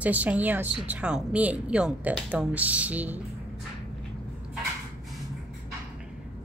这山药是炒面用的东西。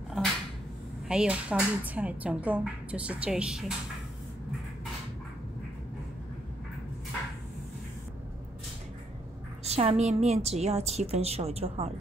啊，还有高丽菜，总共就是这些。下面面只要七分熟就好了。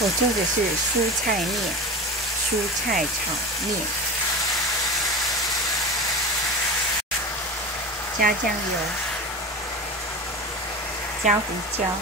我做的是蔬菜面，蔬菜炒面，加酱油，加胡椒，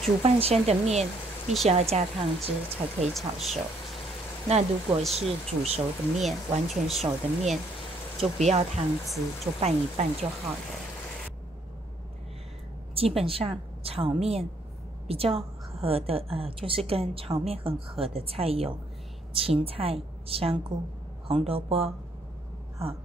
煮半生的面。必须要加汤汁才可以炒熟。那如果是煮熟的面，完全熟的面，就不要汤汁，就拌一拌就好了。基本上炒面比较合的，呃，就是跟炒面很合的菜有芹菜、香菇、红萝卜，啊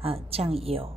啊酱油，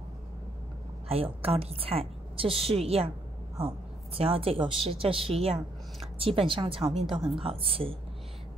还有高丽菜，这四样，好，只要这有是这四样。基本上炒面都很好吃。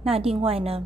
那另外呢，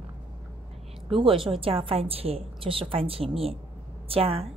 如果说加番茄，就是番茄面；加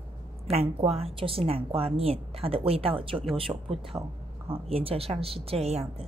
南瓜，就是南瓜面，它的味道就有所不同。哦，原则上是这样的。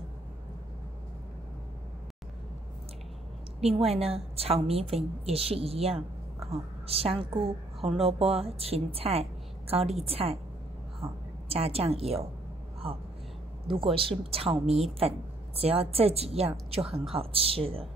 另外呢，炒米粉也是一样。哦，香菇、红萝卜、芹菜、高丽菜，好，加酱油。好，如果是炒米粉。只要这几样就很好吃了。